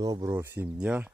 Доброго всім дня.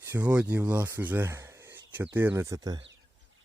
Сьогодні у нас вже 14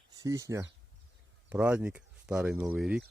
січня, праздник, старий новий рік.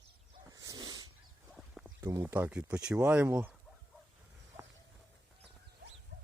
Тому так відпочиваємо.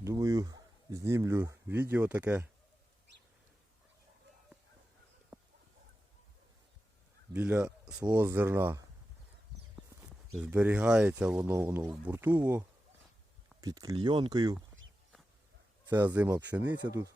Думаю, знімлю відео таке. Біля свого зерна. Зберігається воно воно в бурту під клійонкою. Це озима пшениця тут.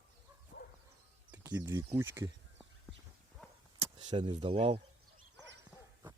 Такі дві кучки. Ще не здавав.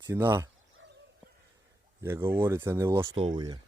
Ціна, як говориться, не влаштовує.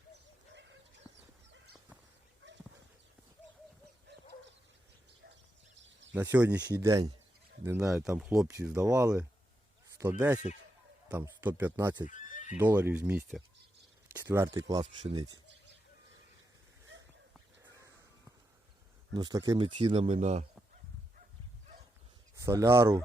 На сьогоднішній день, не знаю, там хлопці здавали 110, там 115 доларів з місця. Четвертий клас пшениці. Ну, з такими цінами на соляру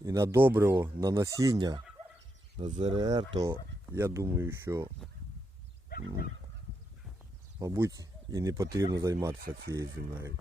і на добриво, на насіння, на ЗРР, то я думаю, що ну, мабуть і не потрібно займатися цією землею.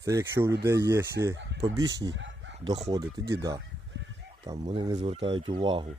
Це якщо у людей є ще побічні доходи, тоді да. Там вони не звертають увагу.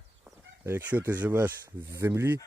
А якщо ти живеш з землі,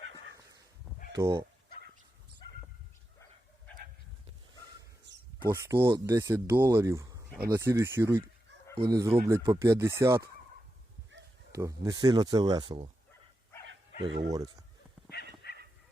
то по 110 доларів, а на слідуючий рік вони зроблять по 50, то не сильно це весело, як говориться.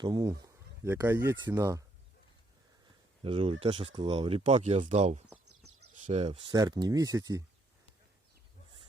Тому яка є ціна, я ж говорю, те, що сказав, ріпак я здав ще в серпні місяці.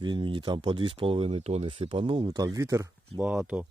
Він мені там по 2,5 тонни сипанув, ну там вітер багато.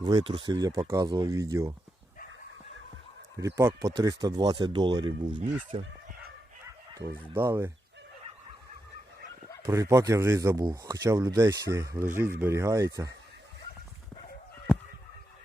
Витрусив, я показував відео. Ріпак по 320 доларів був з місця. То здали. Про ріпак я вже й забув. Хоча в людей ще лежить, зберігається.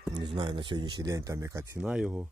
Не знаю на сьогоднішній день там яка ціна його.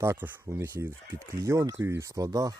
Також у них і під клійонкою, і в складах.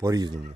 По-різному.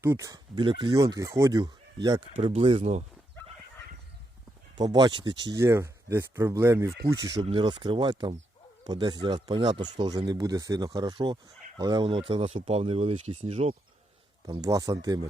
Тут біля клійонки ходю, як приблизно побачити, чи є десь проблеми в кучі, щоб не розкривати там по 10 разів. Понятно, що вже не буде сильно хорошо, але воно це у нас упав невеличкий сніжок, там 2 см.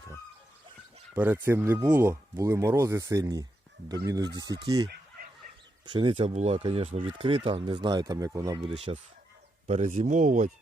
Перед цим не було, були морози сильні, до мінус 10. Пшениця була, звісно, відкрита. Не знаю, там, як вона буде зараз перезимовувати.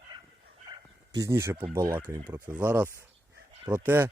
Пізніше побалакаємо про це. Зараз про те,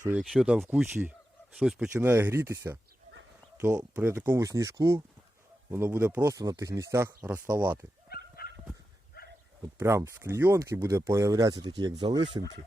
що якщо там в кучі щось починає грітися, то при такому сніжку воно буде просто на тих місцях розставати. От прям з клійонки буде появлятися такі як залишинки.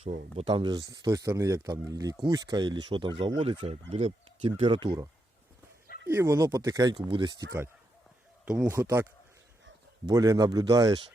Що, бо там же з тої сторони, як там і кузька, і що там заводиться, буде температура. І воно потихеньку буде стікати. Тому отак більше наблюдаєш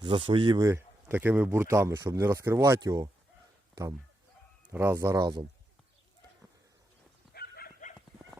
за своїми такими буртами, щоб не розкривати його там раз за разом.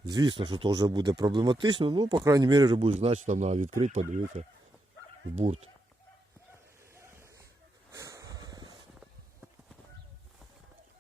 Звісно, що то вже буде проблематично, ну, по крайній мірі, вже будеш знати, що там треба відкрити, подивитися в бурт.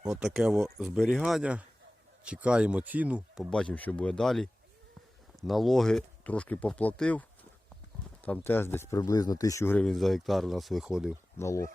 От таке зберігання. Чекаємо ціну, побачимо, що буде далі. Налоги трошки поплатив. Там теж десь приблизно 1000 гривень за гектар у нас виходив налог.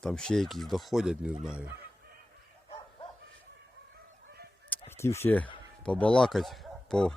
Там ще якісь доходять, не знаю. Хотів ще побалакати по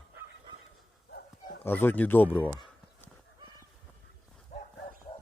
азотні добрива.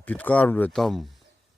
Підкармлюють там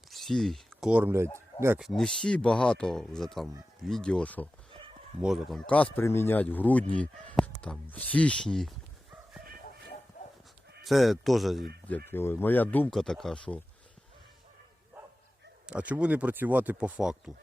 всі кормлять. Ну, Як не всі, багато вже там відео, що можна там каз приміняти в грудні, там в січні. Це теж як моя думка така, що а чому не працювати по факту?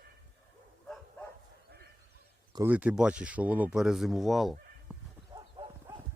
Коли ти бачиш, що воно перезимувало,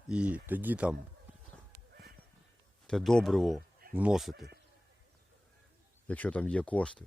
і тоді там те добриво вносити, якщо там є кошти.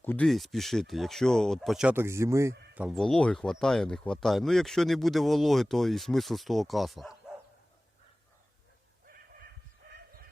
Куди спішити? Якщо от початок зими, там вологи хватає, не хватає. Ну якщо не буде вологи, то і смисл з того каса.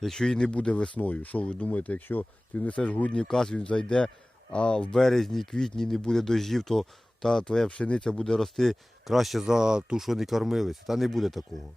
Якщо її не буде весною. Що ви думаєте, якщо ти несеш грудні кас, він зайде, а в березні, квітні не буде дощів, то та твоя пшениця буде рости краще за ту, що не кормилися. Та не буде такого.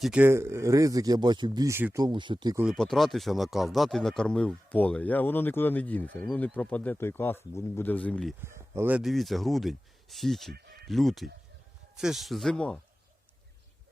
Тільки ризик я бачу більший в тому, що ти коли потратишся на каз, да, ти накормив поле. Я, воно нікуди не дінеться, воно не пропаде той каз, він буде в землі. Але дивіться, грудень, січень, лютий. Це ж зима.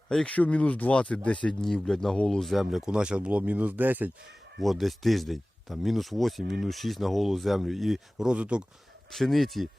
А якщо мінус 20 10 днів, блядь, на голу землю, як у нас зараз було мінус 10, от десь тиждень, там мінус 8, мінус 6 на голу землю, і розвиток пшениці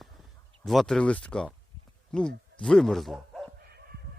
2-3 листка. Ну, вимерзла.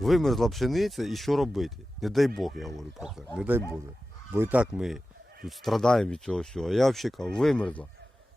Вимерзла пшениця і що робити? Не дай Бог, я говорю про це. Не дай Боже. Бо і так ми тут страдаємо від цього всього. А я взагалі кажу, вимерзла.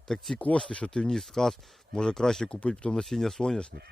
Так ці кошти, що ти вніс сказ, може краще купити потім насіння соняшника.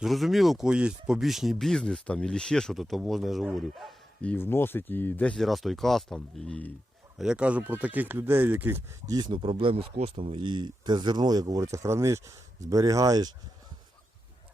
Зрозуміло, у кого є побічний бізнес там, або ще щось, то можна, я ж говорю, і вносить, і 10 разів той каз там. І... А я кажу про таких людей, в яких дійсно проблеми з коштами. І те зерно, як говориться, храниш, зберігаєш,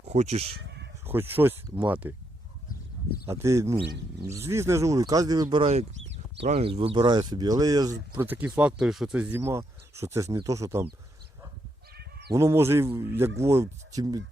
хочеш хоч щось мати. А ти, ну, звісно, я ж говорю, кожен вибирає, правильно, вибирає собі. Але я ж про такі фактори, що це зима, що це ж не то, що там. Воно може, як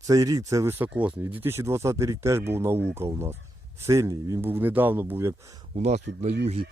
цей рік це високосний. І 2020 рік теж був наука у нас. Сильний. Він був недавно, був як у нас тут на югі,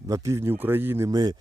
на півдні України. Ми,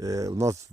е, у нас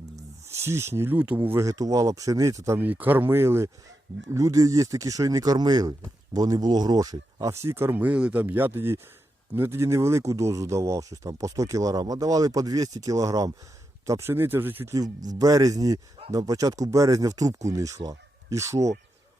в січні, лютому вегетувала пшениця, там її кормили. Люди є такі, що і не кормили, бо не було грошей. А всі кормили там. Я тоді, ну я тоді невелику дозу давав, щось там по 100 кг, а давали по 200 кг. Та пшениця вже чуть ли в березні, на початку березня в трубку не йшла. І що?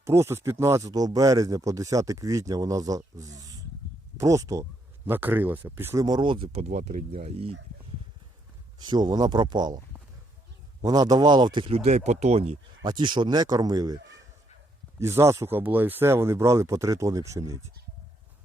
Просто з 15 березня по 10 квітня вона просто накрилася. Пішли морози по 2-3 дня і все, вона пропала. Вона давала в тих людей по тоні. А ті, що не кормили, і засуха була, і все, вони брали по 3 тони пшениці.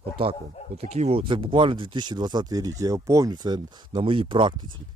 Отак от. Отакі, це буквально 2020 рік. Я його пам'ятаю, це на моїй практиці.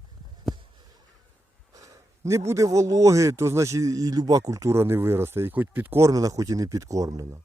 Не буде вологи, то значить і люба культура не виросте. І хоч підкормлена, хоч і не підкормлена.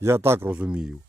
Я так розумію.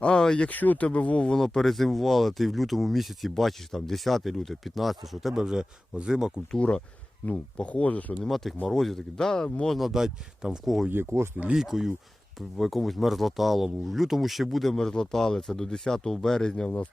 А якщо тебе Вов, воно перезимувало, ти в лютому місяці бачиш там 10 люте, 15, що у тебе вже озима культура, ну, похоже, що нема тих морозів, таких, да, можна дати там в кого є кошти, лікою, по по якомусь мерзлоталому. В лютому ще буде мерзлотале, це до 10 березня в нас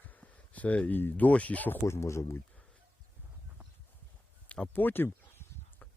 ще і дощ, і що хоч може бути. А потім,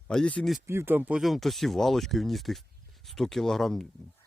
а якщо не спів там потім, то сівалочкою вніс тих 100 кілограм,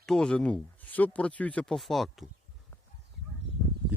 теж, ну, все працюється по факту.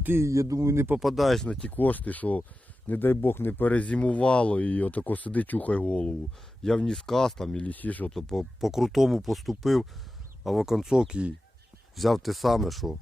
Ти, я думаю, не попадаєш на ті кошти, що, не дай Бог, не перезимувало і отако сиди, чухай голову. Я вніс каз там і ще що, то по, по крутому поступив, а в оконцовці взяв те саме, що.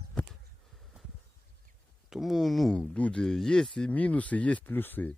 Тому, ну, люди, є мінуси, є плюси.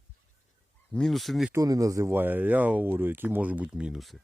Мінуси ніхто не називає, а я говорю, які можуть бути мінуси.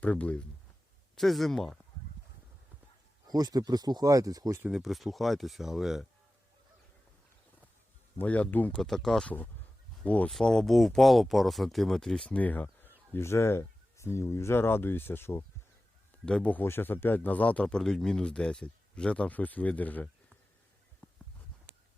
Приблизно. Це зима. Хочете прислухайтесь, хочете не прислухайтеся, але моя думка така, що о, слава Богу, впало пару сантиметрів сніга і вже снігу, і вже радуюся, що дай Бог, ось зараз опять на завтра передають мінус 10. Вже там щось видерже.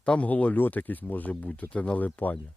Там голольот якийсь може бути, це налипання.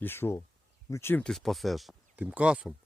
І що? Ну чим ти спасеш? Тим касом?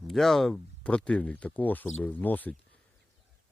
Я противник такого, щоб вносити,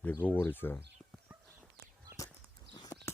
як говориться,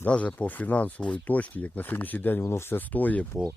навіть по фінансовій точці, як на сьогоднішній день воно все стоїть по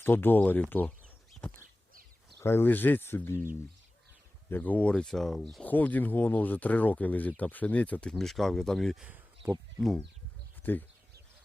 100 доларів, то хай лежить собі, як говориться, в холдингу воно вже 3 роки лежить, та пшениця в тих мішках, вже там і ну, в тих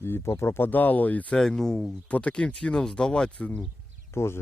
і попропадало, і це, ну, по таким цінам здавати, ну, теж,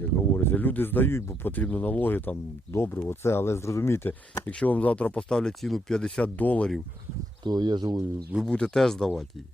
як говориться, люди здають, бо потрібно налоги, там, добре, оце, але зрозумійте, якщо вам завтра поставлять ціну 50 доларів, то я ж говорю, ви будете теж здавати її.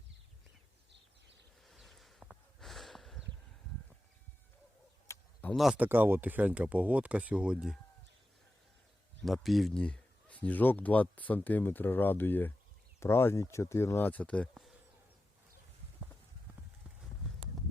А в нас така от тихенька погодка сьогодні. На півдні. Сніжок 2 см радує. Праздник 14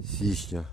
січня.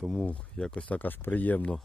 Тому якось так аж приємно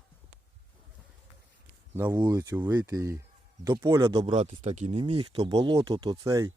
на вулицю вийти і до поля добратись так і не міг, то болото, то цей.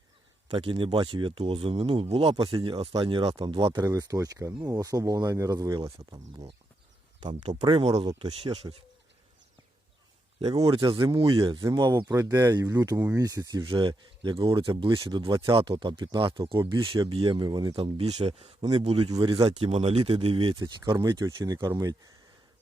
Так і не бачив я ту зими. Ну, була останній раз там 2-3 листочка. Ну, особо вона і не розвилася там. Бо там то приморозок, то ще щось. Як говориться, зимує, зима пройде і в лютому місяці вже, як говориться, ближче до 20-го, там 15-го, кого більші об'єми, вони там більше, вони будуть вирізати ті моноліти, дивитися, чи кормить його, чи не кормить.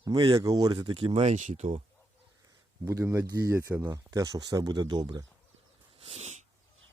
Ми, як говориться, такі менші, то будемо надіятися на те, що все буде добре.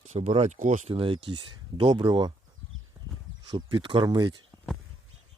Собирати кошти на якісь добрива, щоб підкормити,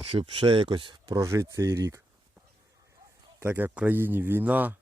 щоб ще якось прожити цей рік. Так як в країні війна.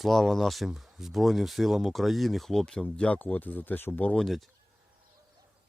Слава нашим Збройним силам України, хлопцям дякувати за те, що боронять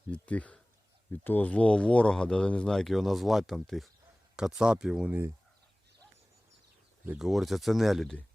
від тих, від того злого ворога, навіть не знаю, як його назвати, там тих кацапів, вони, як говориться, це не люди.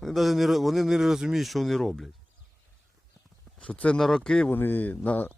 Вони, навіть не, вони не розуміють, що вони роблять. Що це на роки вони на,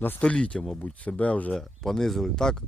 на століття, мабуть, себе вже понизили так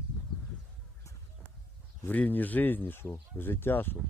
в рівні житті, що життя, що.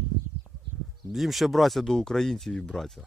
Їм ще братися до українців і братися.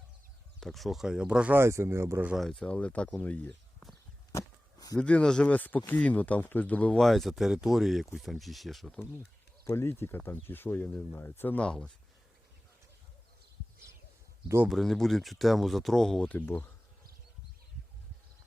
Так що хай ображаються, не ображаються, але так воно і є. Людина живе спокійно, там хтось добивається території якусь там чи ще що. Ну, політика там чи що, я не знаю. Це наглость. Добре, не будемо цю тему затрогувати, бо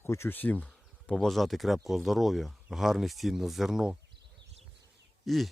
хочу всім побажати крепкого здоров'я, гарних цін на зерно. І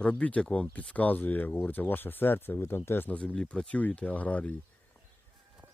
робіть, як вам підказує, як говориться, ваше серце, ви там теж на землі працюєте, аграрії.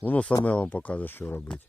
Воно саме вам покаже, що робити.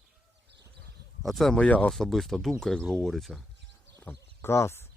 А це моя особиста думка, як говориться. Там каз,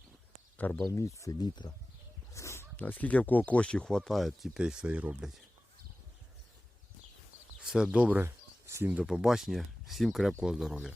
карбамід, селітра. А скільки в кого коштів вистачає, ті те все і роблять. Все добре, всім до побачення, всім крепкого здоров'я.